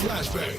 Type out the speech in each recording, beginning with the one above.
Flashbang!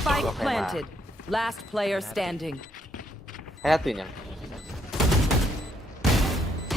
Spike planted. Last player standing. Hayat yun.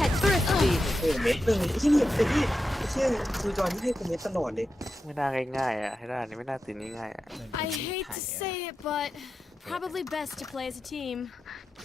าตื่นยัง Thrifty. โอ้เม็ดหนึ่งไอ้ที่นี่ไอ้ที่ไอ้ที่คือจอยที่ให้กูเม็ดตลอดเลย ไม่น่าง่ายๆอ่ะให้น่านี่ไม่น่าตื่นง่ายๆอ่ะ I hate to say it, but probably best to play as a team.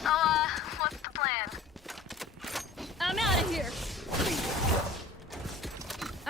So, uh, what's the plan? I'm out of here.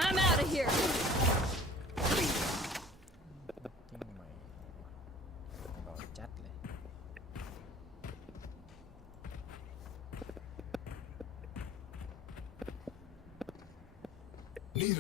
I'm out of here.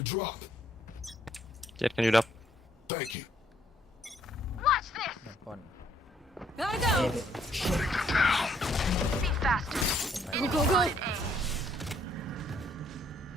Drop. เจ็ดกันอยู่ดับ Thank you. Watch this! โดนปล้น Gotta เอ้ go. ย Be faster. Go, go, go.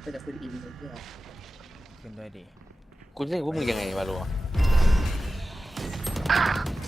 ก็จะขึ้นอีวีเพื่อขึ้นด้วยดิกูจะเล่นพวกมึงยังไงมารู้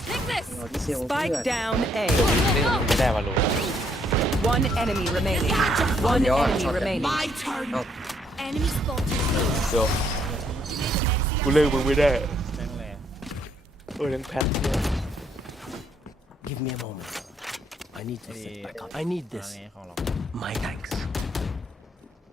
Take this. เราที่เซลเพื่อ Spike down A. เล่นพวกมึงไม่ได้มารู้ One enemy remaining. One Yo, enemy shot them. remaining. Enemy spotted. เดี๋ยวกูเลิกมึงไม่ได้แม่งเลยเออเล่นแพทเนี่ย Give me a moment. I need to ไอ้ set back up. I need มา this. ไงของเรา My thanks.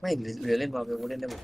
ไม่หรือหรือเล่นบอลเกูเล่นได้หมด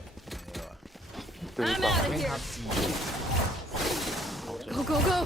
ตื่น I'm ก่อน out of แม่ง here. พับจี Go, go, go.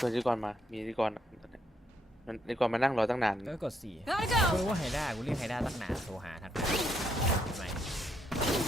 ตัวที่ก่อนมา มีที่ก่อนมันที่ก่อนมานั่งรอตั้งนาน ก็กดสี่ Gotta กู go. รู้ว่าไฮด้ากูเรียกไฮด้าตั้งนานโทรหาทักทายไม่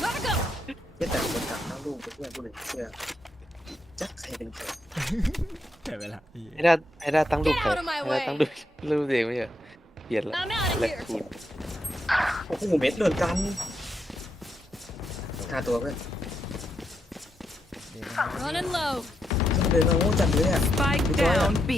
Gotta go. เล่นแต่คนต่างนั่งลูกเพื่อนกูเลยเพื่อจักใครเป็นใครแต่เวลาพี่ให้ได้ให้ได้ตั้งรูป Get ใคร out of my ให้ได้ตั้งรูปรูปตัวเองไม่ใช่เหรอเปลี่ยนละ I'm out of และ here. คูณโอ้โหเม็ดเหมือนกันห้าตัวเพื่อนเดี๋ยว Running low. เดินมาโง่จัดเลยอะ Spike down B.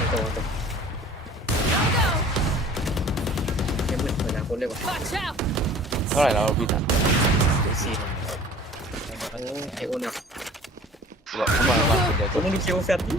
I'm out of มเหมือนเหมือนอนาคตเลยว่ะ Watch out. เท่าไหร่แล้วพี่ตัดเดี๋ยวสี่ไอ้บอลก็โอ้จะไอโอนอะเดี๋ยวเข้ามาก่อนเดี๋ยวตัวมึงมีคิวแฟตดิ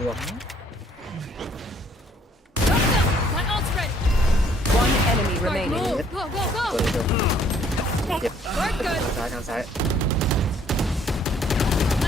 รวม Gotta go. My ult's ready. One enemy Guard, remaining. move. Go, go, ตัว go. เดียวเจ็บ Guard good. ทางซ้ายทางซ้าย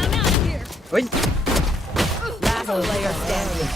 I'm out of here. เฮ้ย Last player standing.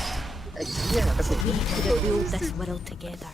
ไอ้เหี้ยกระสุน To build this world together.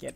เอ๊ะ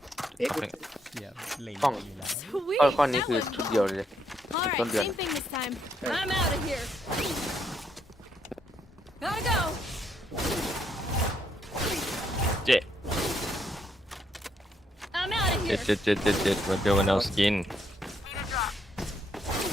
เสียเล็ง กล้อง อยู่แล้ว Sweet. ก้อนก้อนนี้ that คือ was ชุดเดียวเลย All right, Con đường. same thing this time. I'm out of here. Gotta go. เจ็ด I'm out of เจ็ here. ดเจ็ดเจ็ดเจ็ดเจ็ดมันเป็นวันเอาสกิน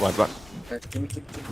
วัดวัด เออกินกินกิน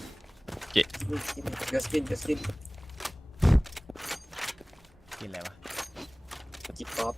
เจ๊ กินเดี๋ยวสกินเดี๋ยวสกิน จิบป๊อป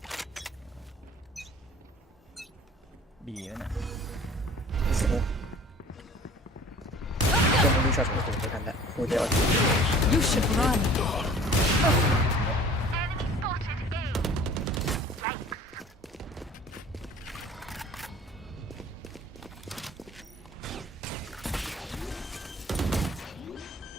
บีนั่นน่ะ สโมกจะมาดูช็อตของผมด้วยกันละกูจะเอา You should run. Enemy spotted A. Yikes.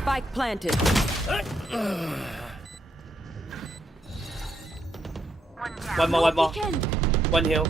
Spike planted. One more, one more. One heal,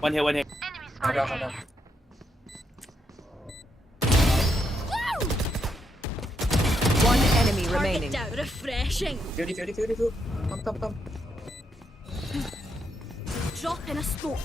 One heal, one heal. Hold on, hold on. One enemy remaining. Refreshing. Come, come, come. Drop in a scope.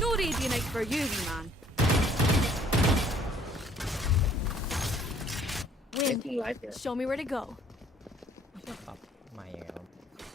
No night for you, man. Wind, show me where to go.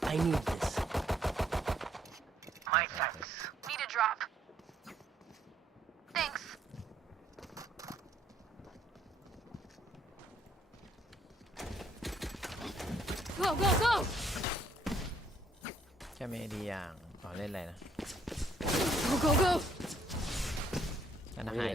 I need this.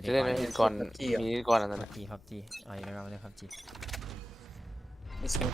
จะเล่นกว่ามีก่อนมีก่อนอันนั้นพันะบจีพับจีเอาอีกแล้วเล่นพับจี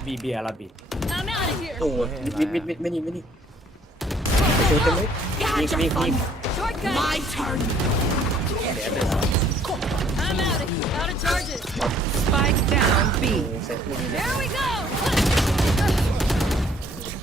บีบีอาราบิ I'm out of here! โอ้มิดมิดมิดมิดไม่นี่ไม่นี่ไปโชว์เต็มเลยยิงยิงยิง Shortcut! My turn! แหลมเลยนะ I'm out of here! Out of charges! Spike down โอ้ B. เสร็จลูกนี้ There we go!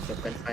จบกันไป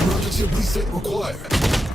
Emergency reset required.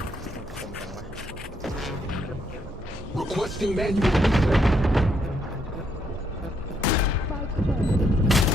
Requesting manual reset.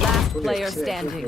Last player standing.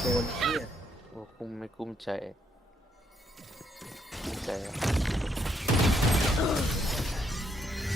โดนเนี่ย โอ้กุ้มไม่กุ้มใจกุ้มใจอะ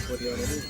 ตัวเดียวเลยนี่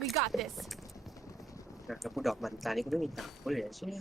We got this. นะแล้วกูดอกมันตานี้กูไม่มีตังค์กูเหลือเชื่อ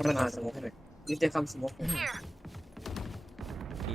ถ้ามันมาสมมติให้หน่อยนี่เต็มคำสมมติ บี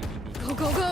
บีบี Go, go, go!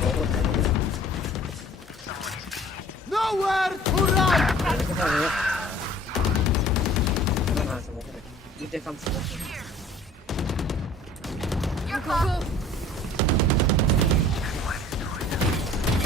โอ้คนไทยนะเพื่อน Nowhere to run! ไม่ใช่เนี้ยถ้ามันมาสมมติให้หน่อยนี่เต็มคำสมมติ Go, go, go!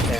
แต่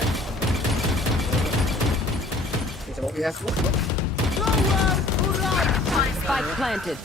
Yes. Spike planted.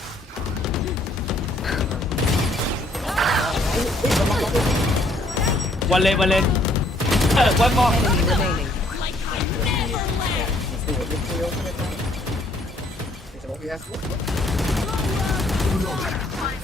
One lane, one lane. Uh, one more.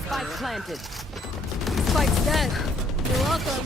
Spike planted. Spike's dead. You're welcome.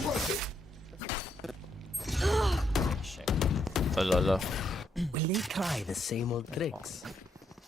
Shit. Hello, hello. They try the same old tricks?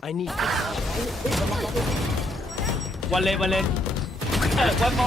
I need this. วันเลยวันเลยวันมอ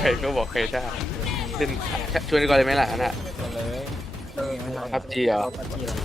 ใครก็บอกใครได้เล่นชวนดีกว่าเลยไหมล่ะอันน่ะตัวเลยเออไม่ได้ PUBG เหรอพับจีเหรอ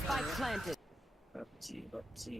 Spike planted. พับจีพับจี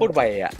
พูดไวอะ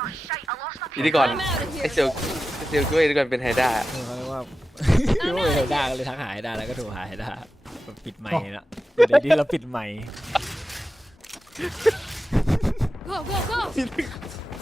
Oh shite, I lost my อิทธิกร I'm out of ไอ here. เซลไอเซลด้วยอิทธิกรเป็นไฮด้า เออเขาเรียกว่า คิดว่าเป็นไฮด้าก็เลยทักหาไฮด้าแล้วก็โทรหาไฮด้าแบบปิดไมค์แล้วเดี๋ยวนี้เราปิดไมค์ Go, go, go!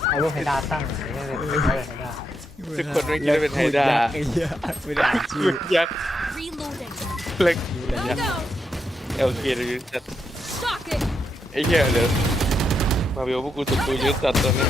เอารูปไฮด้าตั้งไม่ได้เลยไม่ได้ไฮด้าทุกคนไม่คิดว่าเป็นไฮด้า ไอ้เหี้ยไม่ได้อ่านชื่อยักษ์ Reloading. เล็ก Gotta go! เอลเคเลยจัด Shock it! ไอ้เหี้ยเดี๋ยวมาเบลพวกกูถูกกูเยอะจัดตอนนี้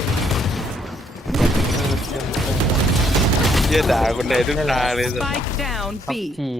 เหี้ยด่าคนใดทุกตาเลยสัส Spike down ทับ B. ที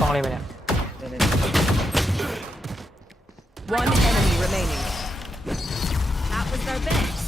ต้องเลยไหมเนี่ยเนี่ย One enemy remaining. That was their best.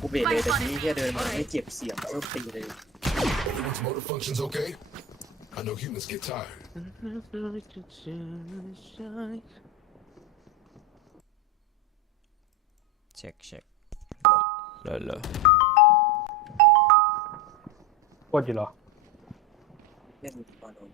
กูเบรกเลยแต่ทีนี้แค่เดินมาไม่เก็บเสียงก็ตีเลย Everyone's motor functions okay? I know humans get tired. เช็คเช็คเหรอเหรอ กดอยู่เหรอ เล่นบอลโดน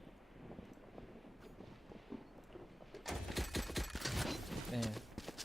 เออ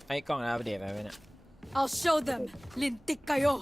ไอ้กล้องอัปเดตไปไหมเนี่ย I'll show them. Lintik kayo.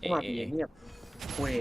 เอ๊ะว่าเอ๊ะปีเอ๊ะเงียบเว้ย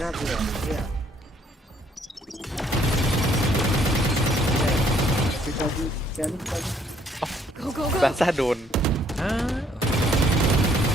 น่าเบื่อเนี่ยคือตอนที่แกนี่ตอน Go, go, บา go! ซ่าโดนอ่าแ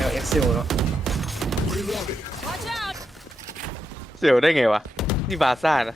อลเอ็กเซลเนาะ Reloading. Watch out! เสียวได้ไงวะ นี่บาซ่านะ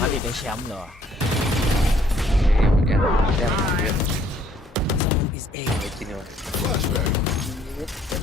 มาดิดได้แชมป์เหรอ Someone is A. ไม่กินเลยวะ Flashbang.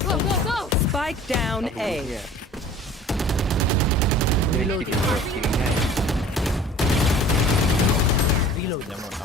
Go, go, go! Spike down เหี้ A. ยไม่ได้กินเลยกินง่าย reload จะหมดแล้วอะเหลือ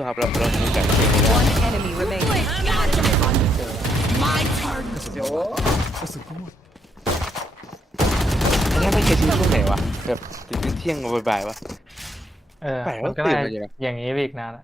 ขวาซ้ายที่ครับเราเราดูกันเองว่า One enemy remaining. I'm out of here! กระสุนก็หมดถ้าไม่เคยทิ้งช่วงไหนวะแบบถึงเที่ยงๆบ่ายๆวะ เออแปลกมันก็ว่าตื่นน่ามาอยู่นะ อย่างนี้ไปอีกนานละ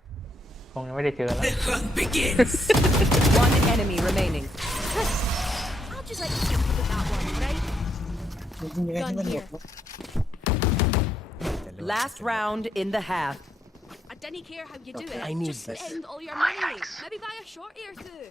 คงยังไม่ได้เจอแล้ว One enemy remaining. I'll just let you keep with that one, right? ยิงยังไงให้มันหมดวะ Last round in the half. dinna care how you do it. I need Just this. all your money. Maybe buy a shorty or two.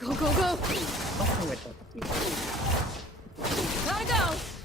go, go, go! Gotta go!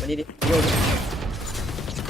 มานี่ดิโยดิ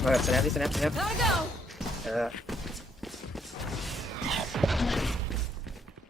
มาแบบสแนปดิสแนปสแนป Gotta go! เออ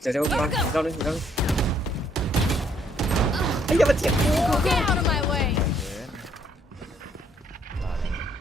เดี๋ยวเดี๋ยวมาอีกรอบนึงอีกรอบนึงไอ้เหี้ยมันเจ็บ Get out of my way!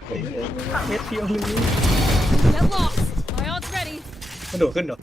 เฮ้ยเม็ดเดียวเลย Get lost! My ult's ready! มันโดดขึ้นเหรอ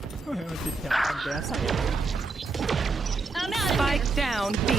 ติดกับอันเดรสใส่ I'm out of here! Spike down B.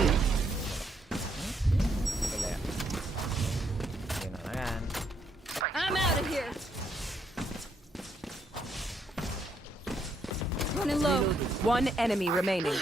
One enemy remaining.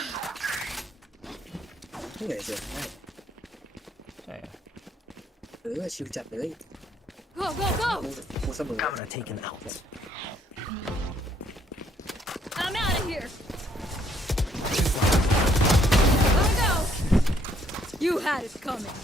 ที่ไหนเจ็บได้ ใช่อะ เออชิวจัดเลย Go, go, go! กูกูเสมอ Camera taken out. I'm out of here! Gotta go! You had it coming.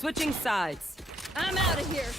Switching sides. I'm out of here.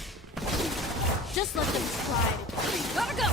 Just let them slide. Gotta go!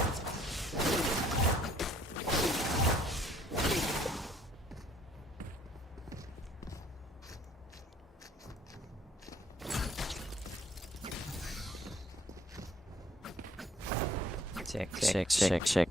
เช็ค เช็คเช็คเช็ค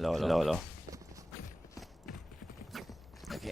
โลโล โลโล โอเค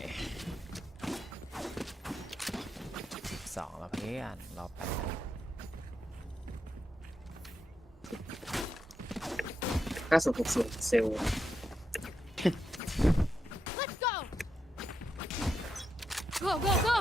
สองแล้วเพื่อนรอแป๊ บนึง ห้าศูนย์หกศูนย์เซลล์ Let's go! Go, go, go!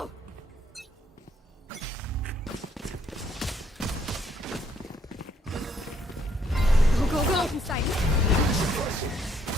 Go, go, go! Inside.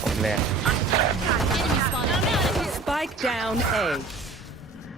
ผมแรง Enemy spawn. I'm out of here. Spike down A.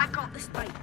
I got the spike.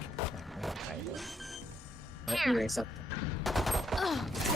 นี่ไงสัตว์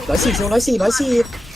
ร้อยสี่เซลล์ร้อยสี่ร้อยสี่เ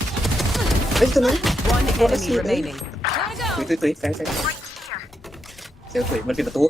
ฮ้ยตัวนั้น One What is enemy he doing? remaining. Gotta ตุ้ย go! ตุ้ยตุ้ยแฟงแฟง Right here. เซลล์ตุ้ยมันปิดประตู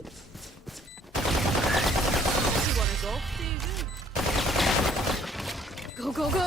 Go, go, go!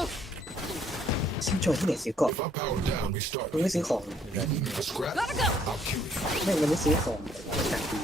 ซิมจอยที่ไหนซื้อเกาะ If I power down, we start. มันไม่ซื้อของ You need a scrap? Gotta go! I'll kill you. ไม่มันไม่ซื้อของมันจัดดี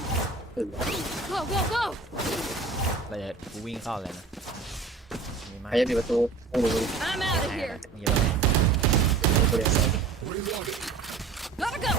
เออ Go, go, go! เราจะกูวิ่งเข้าเลยนะมีไหมใครจะปิดประตูโอ้โห I'm out of here. มีอะไร กูเรียนใส่ Reloaded. Gotta go!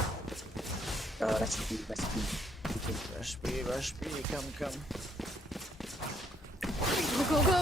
ก็รัชพีรัชพี รัชปีรัชปีคัมคัม Go, go, go!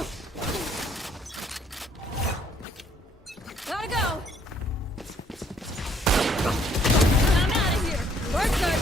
Gotta go! I'm out of here. Work good.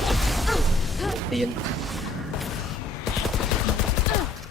ตีน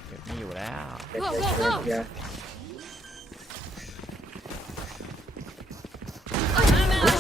เก็บไม่อยู่แล้ว เด็กเ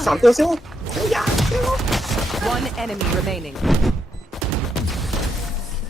สามตัวเซลล์เซลล์ยาเซลล์ One enemy remaining.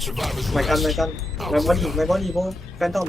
Survivors ไม่กันไม่ rest. กันไม่บอดี้ไม่บอดี้โบแฟนทอม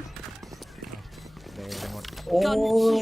เลยไปหมดโอ้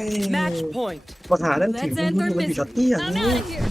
ย Match point. ปัญหานั้นถือ Let's มัน end มัน our อยู่ช็อต business. ตี้อะ I'm นี่ out of here.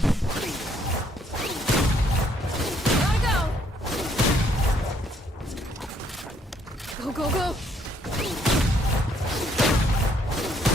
Gotta go. Go, go, go.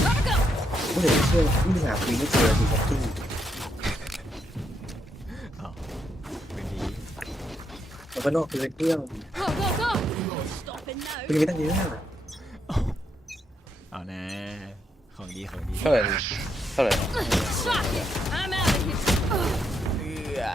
Gotta go. กูเลยเชื่อวิ่งหาคุยไม่เจออยู่ช็อตตี้ อ้าวไม่ดี แล้วก็นอกคือเครื่องคุณยังไม่ตั้งเยอะอะเอาแนะของดีของดีเท่าไหร่เท่าไหร่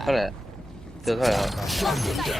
เท่าไหร่เจอเท่าไหร่ครับ Lost sight.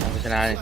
ผมชนะนี่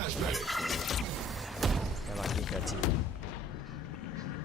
ระวังดี๋ยวจี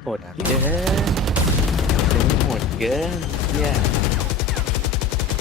โหดเกินโหดเกินเนี่ย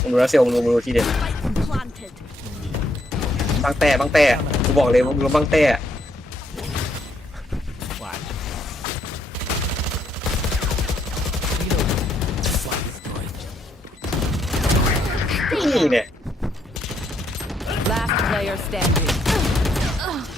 มึงรู้แล้วเซลมึงรูมึงรู้ที่เด็ด บางแต่บางแต่กูบอกเลยมึงรู้บางแต่หวานนี่เนี่ย Last player standing.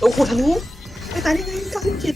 โอ้โหทะลุไม่ตายได้ไงเก้าสิบเจ็ด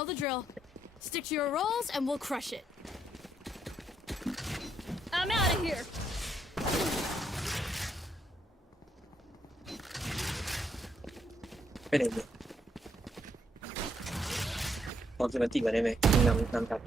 know the drill. Stick to your roles and we'll crush it. I'm out of here. ไปไหนเนี่ยลองสมาติมาได้ไหมนำนำตัด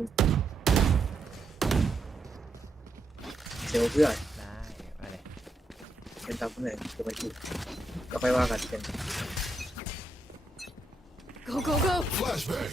เซลเพื่อน ได้มาเลย เป็นตามเพื่อนสมาติก็ค่อยว่ากันกัน Go, go, go. Flashbang.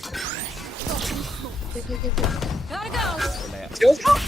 Gotta go. โดนเลยอ่ะ เซลครับ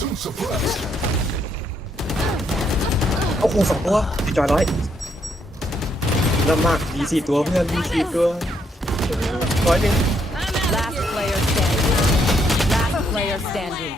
Two suppressed. โอ้โหสองตัวพี่จอยร้อยเริ่มมากดีสี่ตัวเพื่อนดีสี่ตัวร้อยหนึ่ง I'm out Last of here. player standing. Last player standing.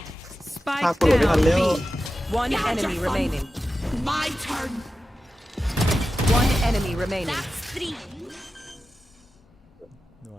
Spike Ah, culo, down déjalo. B. One enemy remaining. My turn. One enemy remaining. That's three. นัว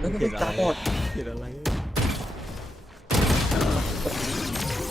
แล้วก็เป็นตาบอด เห็นอะไร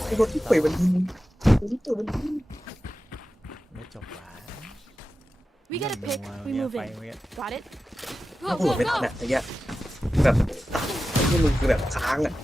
ไอ้รถที่ป่วยมันยิงไอ้ที่ตัวมันยิง ไม่จบหวาน We get a pick. We move ไป in. เมื่อกี้ Got it? ถ้า Go, หัว go, ไม่ทัน go. อะไอ้เงี้ยแบบตัดที่มึงคือแบบค้างอะ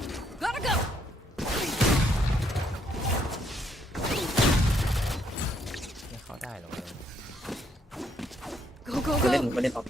don't run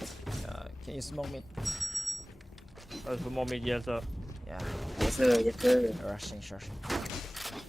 can you smoke me? Uh, smoke me, yes, sir. Yeah. Yes, sir. Yes, sir. Rushing, rushing.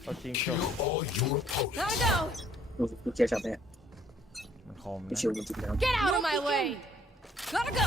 Rushing, Kill sure. all your opponents. Gotta go. Who cares about that? I'm calm. Get out of my way. Gotta go.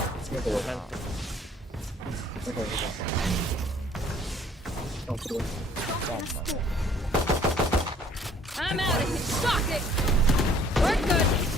I'm out of here. Shock it. We're good.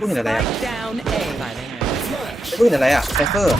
พูดเห็อะไรอะ Spike งพูดเห็อะไรอะไซเฟอร์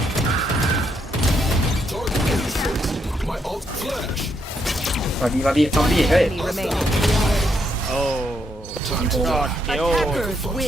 สวัสดีบาร์บี้ซอมบี้เฮ้ยโอ้ยอดเกียวดี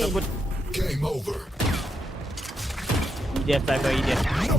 เดียไซเฟอร์อีเดีย No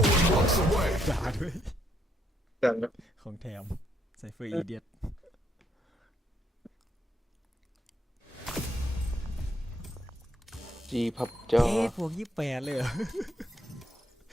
ดาด้วย เติของแถมไซเฟอร์อีเดีย จีพับจอเอ๊ะพวกยี่แปดเลยเหรอ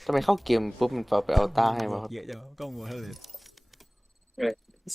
ทำไมเข้าเกมปุ๊บมันไปเอาต้าให้มาครับ เยอะจังก็งัวเท่าเลย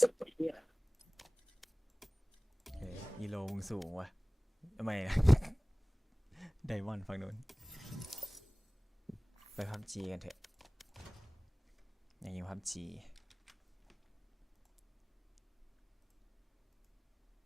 สับเหี้ยเฮ้ยอีโลมึงสูงว่ะทำไมอะ ไดมอนด์ฝั่งนู้น ไปพับจีกันเถอะ อย่างนี้พับจี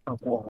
เอากูออก